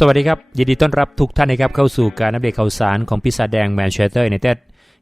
สวัสดีครับ ยินดีต้อนรับทุกท่านนะครับเข้าสู่การอัปเดตข่าวสารของปีศาจแดงแมนเชสเตอร์ในเต็ด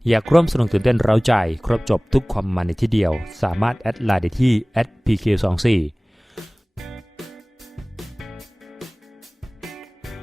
อยากร่วมสนุกตื่นเต้นเร้าใจ ครบจบทุกความมันในที่เดียว สามารถแอดไลน์ได้ที่ @pk24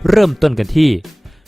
เริ่มต้นกันที่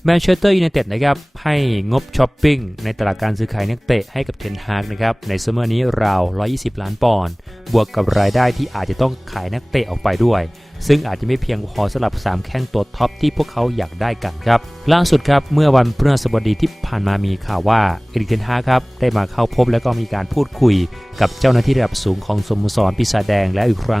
แมนเชสเตอร์ยูไนเต็ดนะครับให้งบช้อปปิ้งในตลาดการซื้อขายนักเตะให้กับเทนฮากนะครับในซัมเมอร์นี้ราว 120 ล้านปอนด์บวกกับรายได้ที่อาจจะต้องขายนักเตะออกไปด้วย ซึ่งอาจจะไม่เพียงพอสำหรับ 3 แข้งตัวท็อปที่พวกเขาอยากได้กันครับ ล่าสุดครับเมื่อวันพฤหัสบดีที่ผ่านมามีข่าวว่าเอริกเทนฮากครับได้มาเข้าพบแล้วก็มีการพูดคุย กับเจ้าหน้าที่ระดับสูงของสโมสรปีศาจแดงแล้วอีกครั้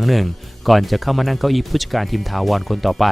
งหนึ่ง ก่อนจะเข้ามานั่งเก้าอี้ผู้จัดการทีมทาวรคนต่อไป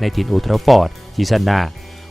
ในทีมอูทราฟอร์ดซีซั่นหน้า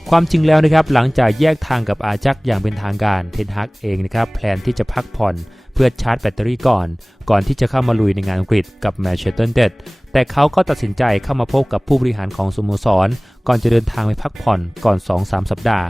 ความจริงแล้วนะครับหลังจากแยกทางกับอาจักอย่างเป็นทางการเทนฮักเองนะครับแพลนที่จะพักผ่อนเพื่อชาร์จแบตเตอรี่ก่อน ก่อนที่จะเข้ามาลุยในงานอังกฤษกับแมนเชสเตอร์เดดแต่เขาก็ตัดสินใจเข้ามาพบกับผู้บริหารของสโมสร ก่อนจะเดินทางไปพักผ่อนก่อน 2-3 สัปดาห์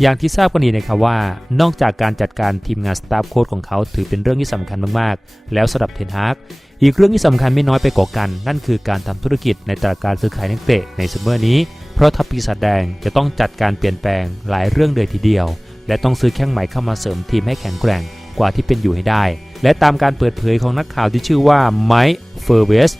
อย่างที่ทราบกันดีนะครับว่า นอกจากการจัดการทีมงานสตาฟโค้ชของเขาถือเป็นเรื่องที่สำคัญมากๆ แล้วสำหรับเทนฮากอีกเรื่องที่สำคัญไม่น้อยไปกว่ากัน นั่นคือการทำธุรกิจในตลาดการซื้อขายนักเตะในซัมเมอร์นี้ ราะทัพปีศาจแดงจะต้องจัดการเปลี่ยนแปลงหลายเรื่องเลยทีเดียว และต้องซื้อแข้งใหม่เข้ามาเสริมทีมให้แข็งแกร่งกว่าที่เป็นอยู่ให้ได้ และตามการเปิดเผยของนักข่าวที่ชื่อว่าไมค์เฟอร์เวส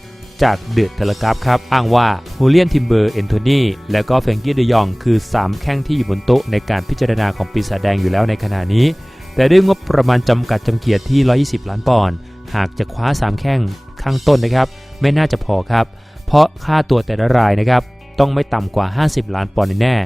จากเดอะเทเลกราฟครับ อ้างว่าฮูเลียนทิมเบอร์เอนโทนีและก็แฟรงกี้เดยอง คือ 3 แข้งที่อยู่บนโต๊ะในการพิจารณาของปีศาจแดงอยู่แล้วในขณะนี้ แต่ด้วยงบประมาณจำกัดจำเกียรที่ 120 ล้านปอนด์หากจะคว้า 3 แข้งข้างต้นนะครับ ไม่น่าจะพอครับ เพราะค่าตัวแต่ละรายนะครับ ต้องไม่ต่ำกว่า 50 ล้านปอนด์แน่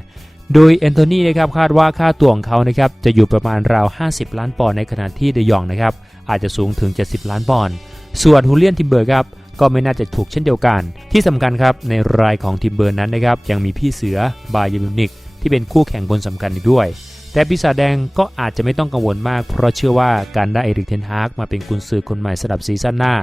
โดยแอนโทนีนะครับคาดว่าค่าตัวของเขานะครับจะอยู่ประมาณราว 50 ล้านปอนด์ในขณะที่เดยองนะครับอาจจะสูงถึง 70 ล้านปอนด์ส่วนฮูเลียนทิมเบอร์ครับก็ไม่น่าจะถูกเช่นเดียวกัน ที่สำคัญครับในรายของทิมเบอร์นั้นนะครับยังมีพี่เสือบาเยมินิกที่เป็นคู่แข่งคนสำคัญอีกด้วย แต่ปีศาจแดงก็อาจจะไม่ต้องกังวลมาก เพราะเชื่อว่าการได้เอริกเทนฮากมาเป็นกุนซือคนใหม่สำหรับซีซั่นหน้า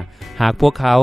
หากพวกเขา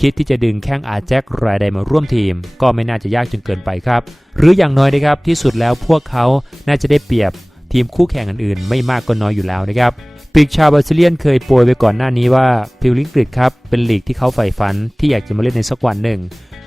คิดที่จะดึงแข้งอาแจ็ครายใดมาร่วมทีม ก็ไม่น่าจะยากจนเกินไปครับ หรืออย่างน้อยนะครับที่สุดแล้วพวกเขาน่าจะได้เปรียบทีมคู่แข่งอื่นๆ ไม่มากก็น้อยอยู่แล้วนะครับปีกชาวบราซิเลียนเคยโปรยไปก่อนหน้านี้ว่าพิวลิงกฤษครับเป็นลีกที่เขาใฝ่ฝันที่อยากจะมาเล่นในสักวันหนึ่ง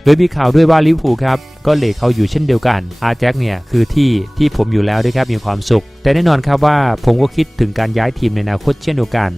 โดยมีข่าวด้วยว่าลิเวอร์พูลครับก็เลกเขาอยู่เช่นเดียวกันอาแจ็คเนี่ยคือที่ที่ผมอยู่แล้วด้วยครับมีความสุข แต่แน่นอนครับว่าผมก็คิดถึงการย้ายทีมในอนาคตเช่นเดียวกัน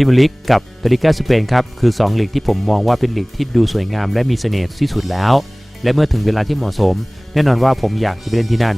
พิมลิกกับตลิกาสเปนครับคือ2ลีกที่ผมมองว่าเป็นลีกที่ดูสวยงามและมีเสน่ห์ที่สุดแล้ว และเมื่อถึงเวลาที่เหมาะสม แน่นอนว่าผมอยากจะไปเล่นที่นั่น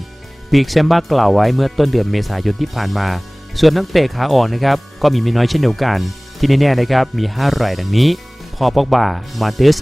ปีกเซมบ้ากล่าวไว้เมื่อต้นเดือนเมษายนที่ผ่านมา ส่วนนักเตะขาอ่อนนะครับก็มีไม่น้อยเช่นเดียวกัน ที่แน่ๆนะครับมี 5 รายดังนี้ พอปอกบา มาเตส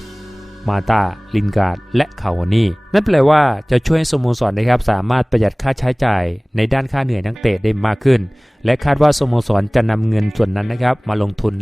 มาตาลินการ์ด และคาวานี่นั่นแปลว่าจะช่วยให้สโมสรนะครับสามารถประหยัดค่าใช้จ่ายในด้านค่าเหนื่อยนักเตะได้มากขึ้น และคาดว่าสโมสรจะนำเงินส่วนนั้นนะครับมาลงทุน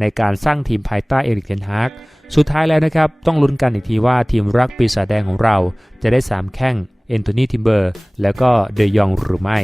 ในการสร้างทีมภายใต้เอริกเทนฮากสุดท้ายแล้วนะครับต้องลุ้นกันอีกทีว่าทีมรักปีศาจแดงของเรา จะได้ 3 แข้งเอนโทนีทิมเบอร์ แล้วก็เดยองหรือไม่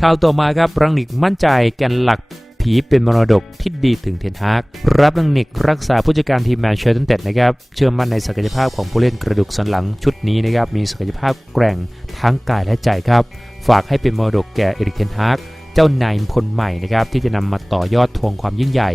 ข่าวต่อมาครับรังนิกมั่นใจแกนหลัก ผีเป็นมรดกที่ดีถึงเทนฮากรับรังนิกรักษาผู้จัดการทีมแมนเชสเตอร์ยูไนเต็ดนะครับเชื่อมั่นในศักยภาพของผู้เล่นกระดูกสันหลังชุดนี้นะครับมีศักยภาพแกร่งทั้งกายและใจครับ ฝากให้เป็นมรดกแก่เอริกเทนฮากเจ้านายคนใหม่นะครับที่จะนำมาต่อยอดทวงความยิ่งใหญ่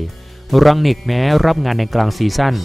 รังนิกแม้รับงานในกลางซีซั่น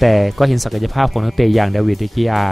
แต่ก็เห็นศักยภาพของนักเตะอย่างเดวิดเดกิอา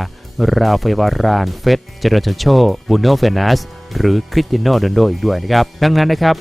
ราฟเอวาราน เฟสเจเรนชโชบูโนเฟนัส หรือคริสติโนโดนโดอีกด้วยนะครับ ดังนั้นนะครับ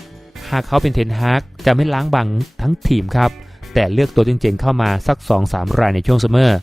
หากเขาเป็นเทนฮากจะไม่ล้างบังทั้งทีมครับ แต่เลือกตัวจริงๆเข้ามาสัก 2-3 รายในช่วงซัมเมอร์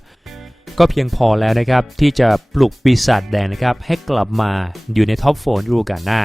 ก็เพียงพอแล้วนะครับ ที่จะปลุกปีศาจแดงนะครับ ให้กลับมาอยู่ในท็อปโฟนฤดูกาลหน้า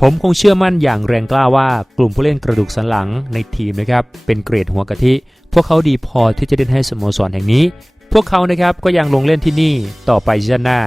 ผมคงเชื่อมั่นอย่างแรงกล้าว่ากลุ่มผู้เล่นกระดูกสันหลังในทีมนะครับ เป็นเกรดหัวกะทิ พวกเขาดีพอที่จะเล่นให้สโมสรแห่งนี้ พวกเขานะครับก็ยังลงเล่นที่นี่ต่อไปซีซั่นหน้า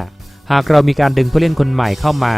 หากเรามีการดึงผู้เล่นคนใหม่เข้ามา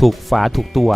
ถูกฝาถูกตัว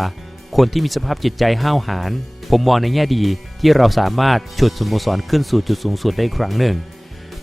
คนที่มีสภาพจิตใจห้าวหาญผมมองในแง่ดีที่เราสามารถฉุดสโมสรขึ้นสู่จุดสูงสุดได้ครั้งหนึ่ง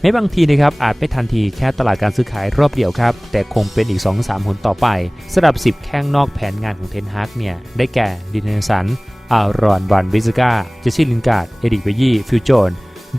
แม้บางทีนะครับอาจไม่ทันทีแค่ตลาดการซื้อขายรอบเดียวครับ แต่คงเป็นอีก 2-3หนต่อไปสำหรับ 10 แข้งนอกแผนงานของเทนฮากเนี่ยได้แก่ดินเนสันอารอนวันวิสกาเจสซี่ลินการ์ดเอริกเบยี่ฟิวโจน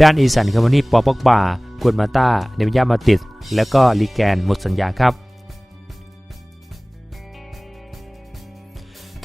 ด้านอีสันคาร์มนีปอปอกบากวนมาตาเนมยามาติสและก็ลีแกนหมดสัญญาครับ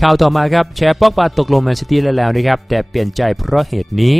ข่าวต่อมาครับแชร์ปอกบาตกลงแมนซิตี้แล้วนะครับ แต่เปลี่ยนใจเพราะเหตุนี้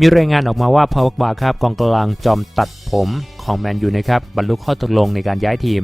มีรายงานออกมาว่าพาวบาครับกองกลางจอมตัดผมของแมนยูนะครับบรรลุข้อตกลงในการย้ายทีม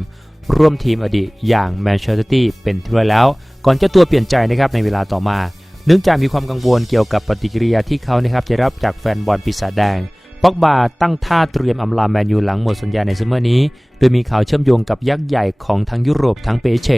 ร่วมทีมอดีตอย่างแมนเชสเตอร์ตี้เป็นที่เรียบร้อยแล้ว ก่อนเจ้าตัวเปลี่ยนใจนะครับในเวลาต่อมา เนื่องจากมีความกังวลเกี่ยวกับปฏิกิริยาที่เขานะครับจะรับจากแฟนบอลปีศาจแดงป็อกบาตั้งท่าเตรียมอำลาแมนยูหลังหมดสัญญาในซัมเมอร์นี้ โดยมีข่าวเชื่อมโยงกับยักษ์ใหญ่ของทั้งยุโรปทั้งเปเช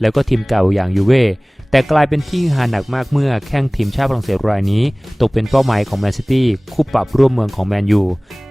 แล้วก็ทีมเก่าอย่างยูเว่ แต่กลายเป็นที่หาหนักมากเมื่อแข้งทีมชาติฝรั่งเศสรายนี้ ตกเป็นเป้าหมายของแมนซิตี้คู่ปรับร่วมเมืองของแมนยู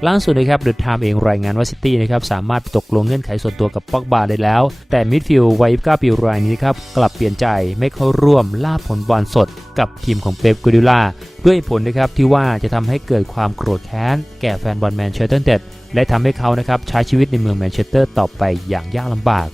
ล่าสุดนะครับเดอะไทม์เองรายงานว่าซิตี้นะครับสามารถตกลงเงื่อนไขส่วนตัวกับป็อกบาได้แล้ว แต่มิดฟิลด์วัย29ปีรายนี้ครับกลับเปลี่ยนใจไม่เข้าร่วมล่าผลบอลสดกับทีมของเป๊ปกูดิล่าด้วยผลนะครับที่ว่าจะทำให้เกิดความโกรธแค้น แก่แฟนบอลแมนเชสเตอร์เดและทำให้เขานะครับใช้ชีวิตในเมืองแมนเชสเตอร์ต่อไปอย่างยากลำบาก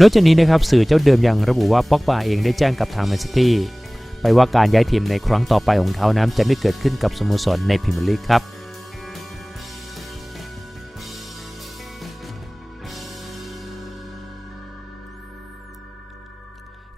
นอกจากนี้นะครับสื่อเจ้าเดิมยังระบุว่าป็อกบาเองได้แจ้งกับทางแมนซิตี้ไปว่าการย้ายทีมในครั้งต่อไปของเขานั้นจะไม่เกิดขึ้นกับสโมสรในพรีเมียร์ลีกครับ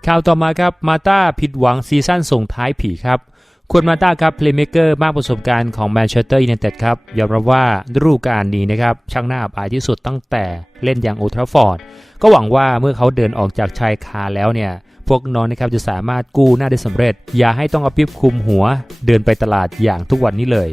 ข่าวต่อมาครับมาตาผิดหวังซีซั่นส่งท้ายผีครับ ควรมาตาครับเพลย์เมเกอร์มากประสบการณ์ของแมนเชสเตอร์ยูไนเต็ดครับยอมรับว่าฤดูกาลนี้นะครับช่างหน้าอับอายที่สุดตั้งแต่เล่นอย่างโอทราฟอร์ด ก็หวังว่าเมื่อเขาเดินออกจากชายคาแล้วเนี่ย พวกน้องนะครับจะสามารถกู้หน้าได้สำเร็จ อย่าให้ต้องเอาปิ๊บคุมหัว เดินไปตลาดอย่างทุกวันนี้เลย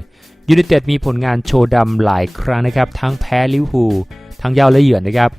ยูไนเต็ดมีผลงานโชว์ดำหลายครั้งนะครับทั้งแพ้ลิเวอร์พูลทั้งยาวและเหยื่อนะครับ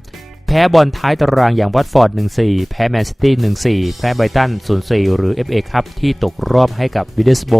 พ้บอลท้ายตารางอย่างวัตฟอร์ด 1-4 แพ้แมนซิตี้ 1-4 แพ้ไบรตัน 0-4 หรือ FA ครับที่ตกรอบให้กับวิดเดสโบ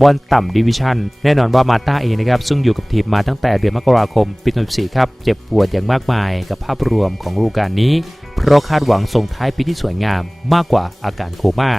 บอลต่ำดิวิชั่นแน่นอนว่ามาต้าเองนะครับ ซึ่งอยู่กับทีมมาตั้งแต่เดือนมกราคมปี2014ครับ เจ็บปวดอย่างมากมายกับภาพรวมของฤดูกาลนี้ เพราะคาดหวังส่งท้ายปีที่สวยงามมากกว่าอาการโคม่า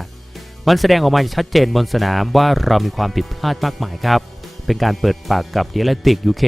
มันแสดงออกมาอย่างชัดเจนบนสนามว่าเรามีความผิดพลาดมากมายครับ เป็นการเปิดปากกับเดลติกยูเค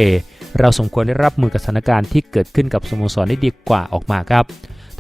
เราสมควรได้รับมือกับสถานการณ์ที่เกิดขึ้นกับสโมสรได้ดีกว่าออกมาครับ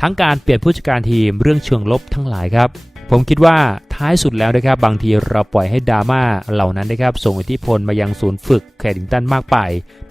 ทั้งการเปลี่ยนผู้จัดการทีมเรื่องเชิงลบทั้งหลายครับ ผมคิดว่าท้ายสุดแล้วนะครับบางทีเราปล่อยให้ดราม่าเหล่านั้นนะครับส่งอิทธิพลมายังศูนย์ฝึกแคดิงตันมากไป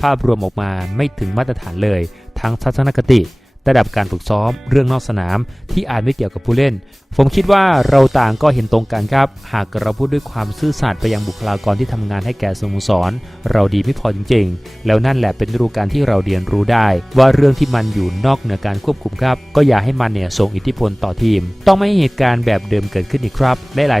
ภาพรวมออกมาไม่ถึงมาตรฐานเลย ทั้งทัศนคติ ระดับการฝึกซ้อม เรื่องนอกสนามที่อาจไม่เกี่ยวกับผู้เล่น ผมคิดว่าเราต่างก็เห็นตรงกันครับ หากเราพูดด้วยความซื่อสัตย์ไปยังบุคลากรที่ทำงานให้แก่สโมสร เราดีไม่พอจริง ๆ แล้วนั่นแหละเป็นฤดูกาลที่เราเรียนรู้ได้ ว่าเรื่องที่มันอยู่นอกเหนือการควบคุมครับ ก็อย่าให้มันเนี่ยส่งอิทธิพลต่อทีม ต้องไม่ให้เหตุการณ์แบบเดิมเกิดขึ้นอีกครับหลาย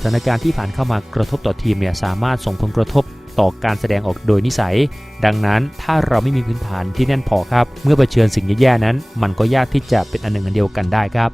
ๆสถานการณ์ที่ผ่านเข้ามากระทบต่อทีมเนี่ยสามารถส่งผลกระทบ ต่อการแสดงออกโดยนิสัย ดังนั้นถ้าเราไม่มีพื้นฐานที่แน่นพอครับ เมื่อเผชิญสิ่งแย่ๆนั้น มันก็ยากที่จะเป็นอันหนึ่งอันเดียวกันได้ครับ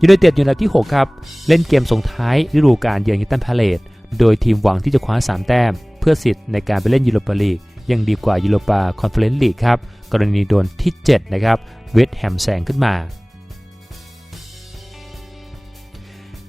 ยูไนเต็ดอยู่อันดับที่ 6 ครับ เล่นเกมส่งท้ายฤดูกาลเยือนยิตันพาเลตโดยทีมหวังที่จะคว้า 3 แต้ม เพื่อสิทธิ์ในการไปเล่นยูโรปาลีกยังดีกว่ายูโรปาคอนเฟอเรนซ์ลีกครับ กรณีโดนที่ 7 นะครับเวสแฮมแซงขึ้นมา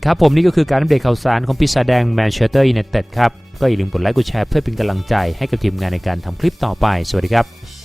ครับผมนี่ก็คือการอัปเดตข่าวสารของปีศาจแดงแมนเชสเตอร์ยูไนเต็ดครับ ก็อย่าลืมกดไลค์กดแชร์เพื่อเป็นกำลังใจให้กับทีมงานในการทำคลิปต่อไป สวัสดีครับ